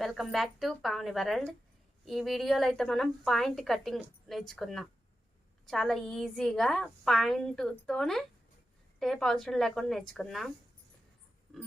Welcome back to Pavani world. ఈ వీడియోలో అయితే మనం పాయింట్ కటింగ్ నేర్చుకుందాం. చాలా ఈజీగా పాయింట్తోనే టేప్ అవసరం లేకుండా నేర్చుకుందాం.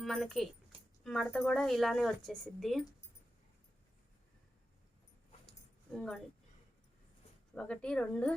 మనకి మడత కూడా ఇలానే వచ్చేసిద్ది. ఇంకోండి ఒకటి రెండు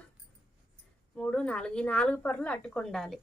మూడు నాలుగు. ఈ నాలుగు పర్లు అట్టుకుండాలి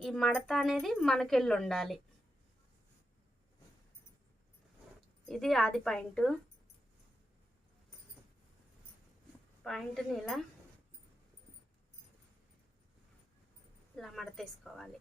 ఈ మడత అనేది మనకెళ్ళి ఉండాలి ఇది ఆది పాయింట్. పాయింట్ని ఇలా ఇలా మడతేసుకోవాలి.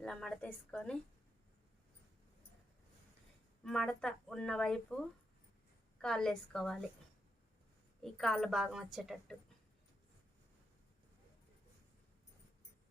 ఇలా మడతేసుకొని మడత ఉన్న వైపు కాళ్ళు వేసుకోవాలి ఈ కాళ్ళ భాగం వచ్చేటట్టు.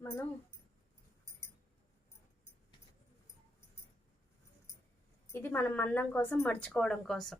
మనం ఇది మనం మందం కోసం మడుచుకోవడం కోసం.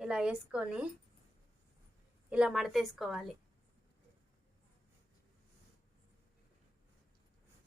ఇలా వేసుకొని ఇలా మడతేసుకోవాలి.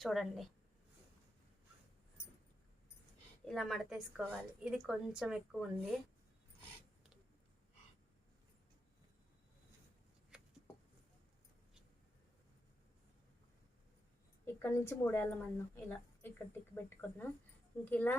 చూడండి. ఇలా మడతేసుకోవాలి. ఇది కొంచెం ఎక్కువ ఉంది. ఇక్కడ నుంచి మూడేళ్ళ మనం ఇలా ఇక్కడ టిక్ పెట్టుకున్నాం. ఇంక ఇలా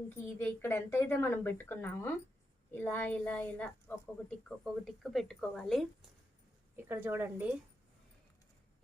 ఇంక ఇది ఇక్కడ ఎంత అయితే మనం పెట్టుకున్నామో ఇలా ఇలా ఇలా ఒక్కొక్క టిక్ ఒక్కొక్క టిక్ పెట్టుకోవాలి. ఇక్కడ చూడండి.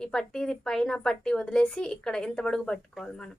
ఈ పట్టి ఇది పైన పట్టి వదిలేసి ఇక్కడ ఎంత పొడుగు పట్టుకోవాలి మనం.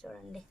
చూడండి.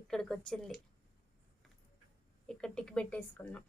ఇక్కడికి వచ్చింది ఇక్కడ టిక్ పెట్టేసుకున్నాం.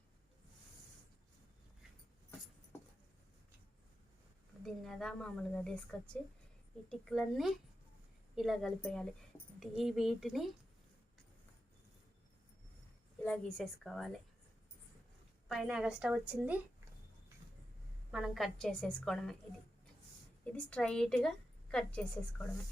దీన్ని అదా మామూలుగా తీసుకొచ్చి ఈ టిక్లన్నీ ఇలా కలిపేయాలి. ఈ వీటిని ఇలా గీసేసుకోవాలి. పైన ఎగస్ట్రా వచ్చింది మనం కట్ చేసేసుకోవడమే ఇది. ఇది స్ట్రైట్గా కట్ చేసేసుకోవడమే.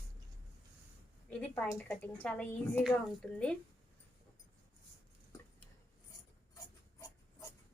ఇది పాయింట్ కటింగ్ చాలా ఈజీగా ఉంటుంది.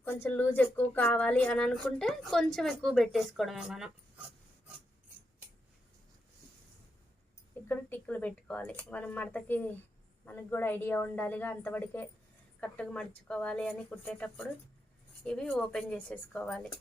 కొంచెం లూజ్ ఎక్కువ కావాలి అని అనుకుంటే కొంచెం ఎక్కువ పెట్టేసుకోవడమే మనం. ఇక్కడ టిక్కులు పెట్టుకోవాలి. మనం మడతకి మనకు కూడా ఐడియా ఉండాలిగా అంతవరకే కరెక్ట్గా మడుచుకోవాలి అని కుట్టేటప్పుడు ఇవి ఓపెన్ చేసేసుకోవాలి.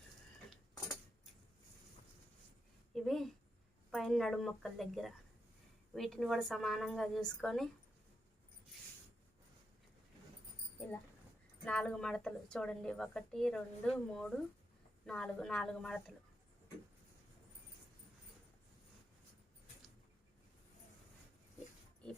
ఇవి పైన నడుము మొక్కల దగ్గర. వీటిని కూడా సమానంగా చూసుకొని ఇలా నాలుగు మడతలు చూడండి. ఒకటి రెండు మూడు నాలుగు నాలుగు మడతలు.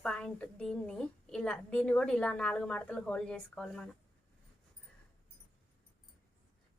పాయింట్ దీన్ని ఇలా దీన్ని కూడా ఇలా నాలుగు మడతలు హోల్డ్ చేసుకోవాలి మనం.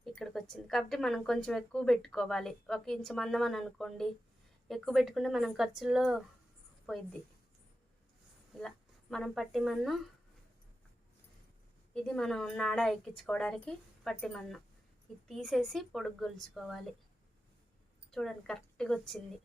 ఇక్కడికి వచ్చింది కాబట్టి మనం కొంచెం ఎక్కువ పెట్టుకోవాలి. ఒక ఇంచు మందం అని అనుకోండి. ఎక్కువ పెట్టుకుంటే మనం ఖర్చుల్లో పోయిద్ది. ఇలా మనం పట్టి మన్నం ఇది మనం నాడ ఎక్కించుకోవడానికి పట్టి మన్నం. ఇది తీసేసి పొడుగు గొలుచుకోవాలి. చూడండి కరెక్ట్గా వచ్చింది.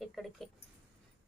ఇక్కడికి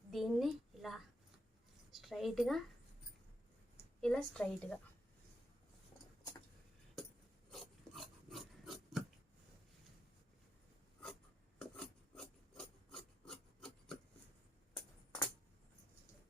దీన్ని ఇలా స్ట్రైట్గా ఇలా స్ట్రైట్గా.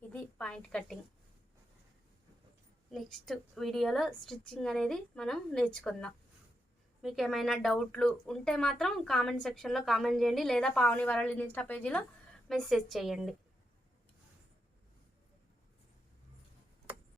ఇది పాయింట్ కటింగ్ నెక్స్ట్ వీడియోలో స్టిచ్చింగ్ అనేది మనం నేర్చుకుందాం. మీకు ఏమైనా డౌట్లు ఉంటే మాత్రం కామెంట్ సెక్షన్లో కామెంట్ చేయండి లేదా పావని వరల్డ్ ఇన్స్టా పేజీలో మెసేజ్ చేయండి.